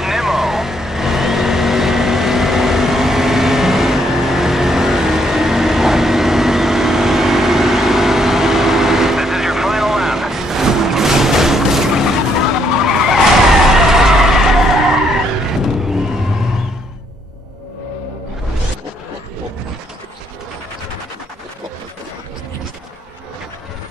Nemo.